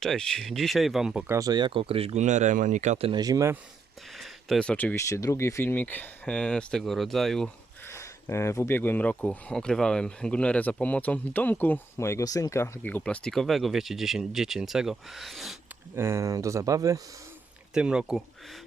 Cześć, dzisiaj Wam pokażę jak okryć gunerę manikaty na zimę. To jest oczywiście drugi filmik e, z tego rodzaju. E, W ubiegłym roku okrywałem gunerę za pomocą domku mojego synka, takiego plastikowego, wiecie, dziecięcego e, do zabawy. W tym roku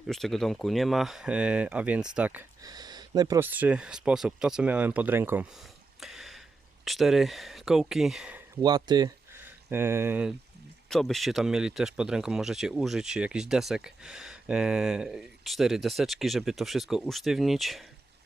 już tego domku nie ma, a więc tak, najprostszy sposób, to co miałem pod ręką. Cztery kołki, łaty, co byście tam mieli też pod ręką? Możecie użyć, jakiś desek, e, cztery deseczki, żeby to wszystko usztywnić,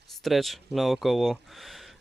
stretch naokoło,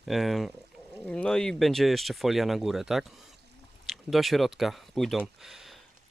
e, no i będzie jeszcze folia na górę, tak? Do środka pójdą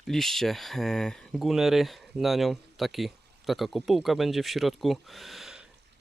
liście e, gunery na nią, taki, taka kopułka będzie w środku.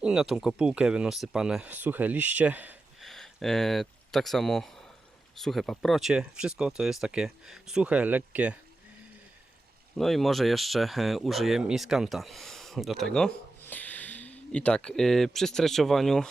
I na tą kopułkę będą sypane suche liście, tak samo suche paprocie, wszystko to jest takie suche, lekkie. No i może jeszcze e, użyję miskanta do tego. I tak, y, przy streczowaniu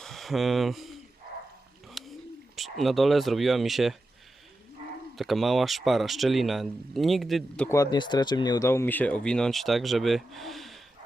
przy- na dole zrobiła mi się taka mała szpara, szczelina. Nigdy dokładnie streczem nie udało mi się owinąć tak, żeby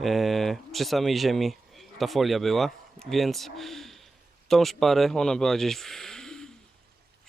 e, przy samej ziemi ta folia była, więc tą szparę, ona była gdzieś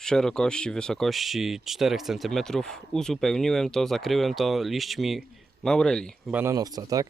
szerokości, wysokości 4 cm. Uzupełniłem to, zakryłem to liśćmi maureli, bananowca, tak?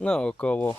Naokoło,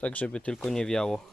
tak żeby tylko nie wiało.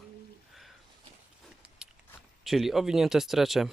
Czyli owinięte streczem,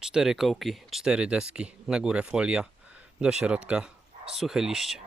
4 kołki, 4 deski, na górę folia, do środka suche liście.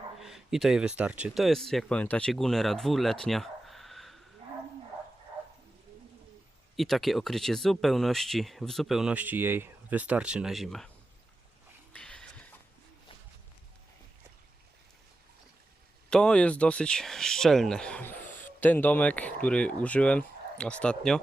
I to jej wystarczy. To jest, jak pamiętacie, gunera dwuletnia. I takie okrycie zupełności, w zupełności jej wystarczy na zimę. To jest dosyć szczelne. Ten domek, który użyłem ostatnio,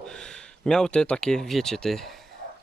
miał te takie, wiecie, te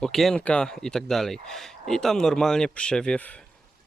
okienka i tak dalej. I tam normalnie przewiew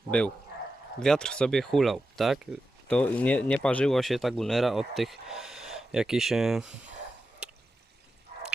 był. Wiatr sobie hulał, tak? To nie, nie parzyło się ta gunera od tych jakichś e,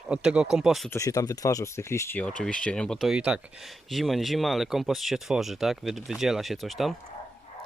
od tego kompostu, co się tam wytwarza z tych liści oczywiście, nie? bo to i tak zima, nie zima, ale kompost się tworzy, tak? Wy, wydziela się coś tam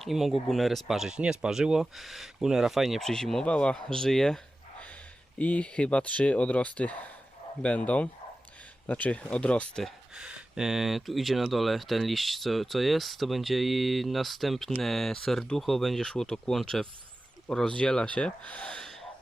i mogło gunerę sparzyć. Nie sparzyło, gunera fajnie przyzimowała, żyje i chyba trzy odrosty będą, znaczy odrosty. E, tu idzie na dole ten liść, co, co jest, to będzie i następne serducho, będzie szło to kłącze, rozdziela się.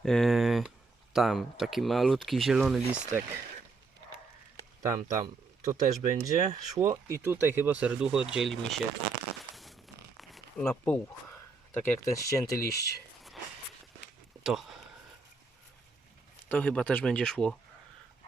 E, tam, taki malutki zielony listek. Tam, tam. To też będzie szło i tutaj chyba serducho dzieli mi się na pół. Tak jak ten ścięty liść. To. To chyba też będzie szło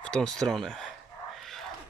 w tą stronę.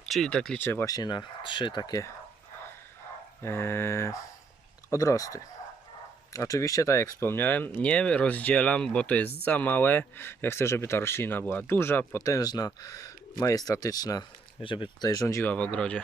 Czyli tak liczę właśnie na trzy takie e, odrosty. Oczywiście, tak jak wspomniałem, nie rozdzielam, bo to jest za małe. Ja chcę, żeby ta roślina była duża, potężna, majestatyczna, żeby tutaj rządziła w ogrodzie.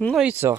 No i co?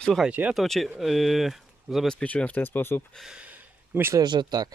Słuchajcie, ja to yy, zabezpieczyłem w ten sposób. Myślę, że tak.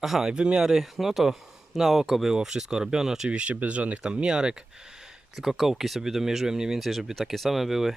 Aha, wymiary, no to na oko było wszystko robione, oczywiście bez żadnych tam miarek. Tylko kołki sobie domierzyłem mniej więcej, żeby takie same były.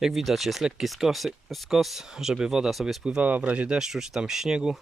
Jak widać jest lekki skos, skos, żeby woda sobie spływała w razie deszczu czy tam śniegu.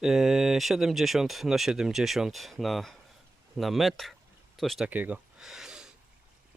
Yy, 70 na 70 na, na metr, coś takiego.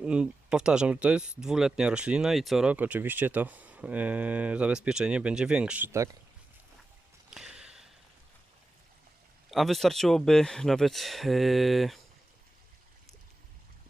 Mm, Powtarzam, to jest dwuletnia roślina i co rok oczywiście to yy, zabezpieczenie będzie większe, tak? A wystarczyłoby nawet yy,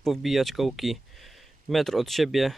powbijać kołki metr od siebie,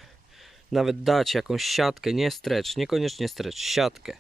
nawet dać jakąś siatkę, nie strecz, niekoniecznie strecz, siatkę.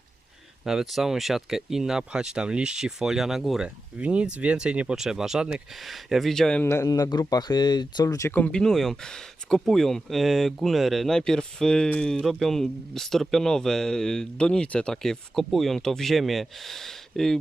Nawet całą siatkę i napchać tam liści folia na górę. Nic więcej nie potrzeba, żadnych. Ja widziałem na, na grupach, y, co ludzie kombinują. Wkopują y, gunery. Najpierw y, robią stropionowe y, donice takie, wkopują to w ziemię.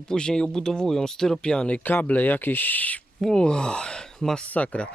Później obudowują styropiany, kable jakieś. Uff, masakra.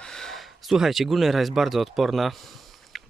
Słuchajcie, gunera jest bardzo odporna.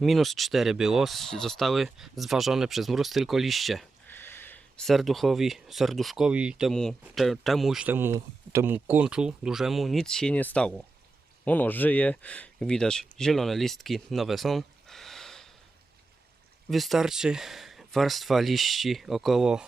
Minus 4 było, zostały zważone przez mróz tylko liście. Serduchowi, serduszkowi, temu, te, temuś, temu, temu kunczu dużemu nic się nie stało. Ono żyje, widać zielone listki nowe są. Wystarczy warstwa liści około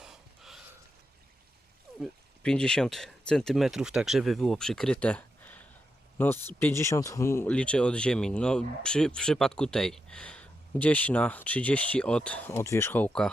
50 cm, tak żeby było przykryte. No z 50 liczę od ziemi. No przy, w przypadku tej gdzieś na 30 od, od wierzchołka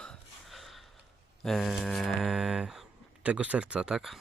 eee, tego serca, tak?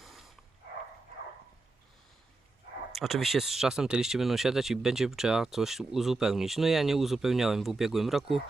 Oczywiście z czasem te liście będą siadać i będzie trzeba coś uzupełnić. No ja nie uzupełniałem w ubiegłym roku,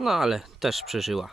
no ale też przeżyła.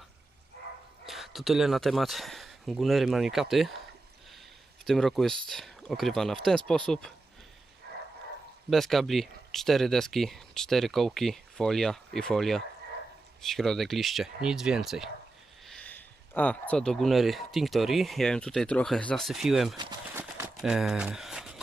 To tyle na temat Gunery Manikaty. W tym roku jest okrywana w ten sposób. Bez kabli, cztery deski, cztery kołki, folia i folia. W środek liście, nic więcej. A co do Gunery Tinctorii, ja ją tutaj trochę zasyfiłem e,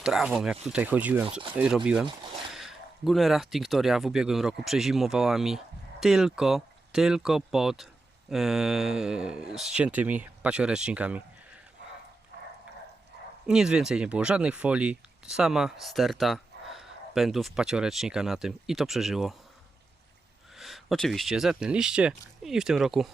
trawą, jak tutaj chodziłem i robiłem. Gunera Tinctoria w ubiegłym roku przezimowała mi tylko, tylko pod e, ściętymi paciorecznikami. Nic więcej nie było, żadnych folii, sama sterta pędów paciorecznika na tym i to przeżyło. Oczywiście zetnę liście i w tym roku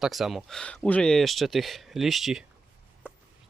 tak samo. Użyję jeszcze tych liści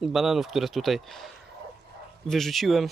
bananów, które tutaj wyrzuciłem.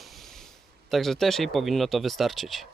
Także też jej powinno to wystarczyć.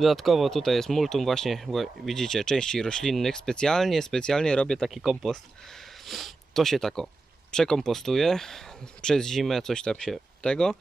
Dodatkowo tutaj jest multum właśnie, widzicie, części roślinnych. Specjalnie, specjalnie robię taki kompost. To się tak o, przekompostuje przez zimę, coś tam się tego.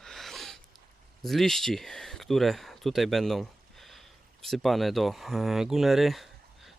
Z liści, które tutaj będą wsypane do e, gunery,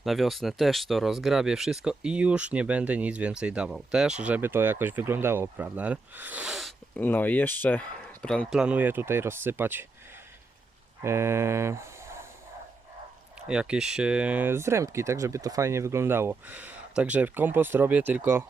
na wiosnę też to rozgrabię wszystko i już nie będę nic więcej dawał. Też, żeby to jakoś wyglądało, prawda? No i jeszcze plan- planuję tutaj rozsypać e, jakieś e, zrębki, tak żeby to fajnie wyglądało. Także kompost robię tylko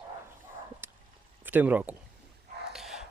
w tym roku.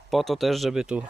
Po to też, żeby tu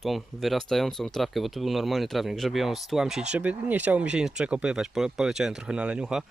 tą wyrastającą trawkę, bo tu był normalny trawnik, żeby ją stłamsić, żeby nie chciało mi się nic przekopywać. Pole- Poleciałem trochę na leniucha.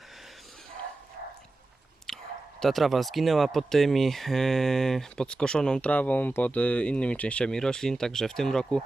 Ta trawa zginęła pod tymi, e, pod skoszoną trawą, pod e, innymi częściami roślin, także w tym roku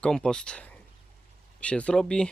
kompost się zrobi.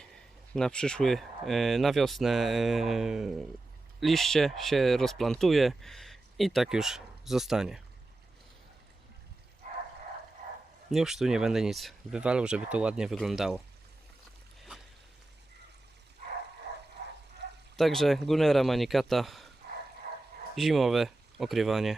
Na przyszły, e, na wiosnę liście się rozplantuje i tak już zostanie. Już tu nie będę nic wywalał, żeby to ładnie wyglądało. Także Gunera Manikata zimowe okrywanie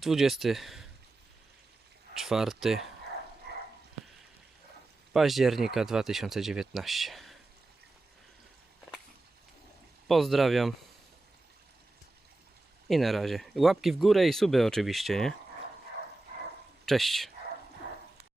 24 października 2019 Pozdrawiam i na razie. Łapki w górę i suby oczywiście, nie? Cześć.